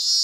you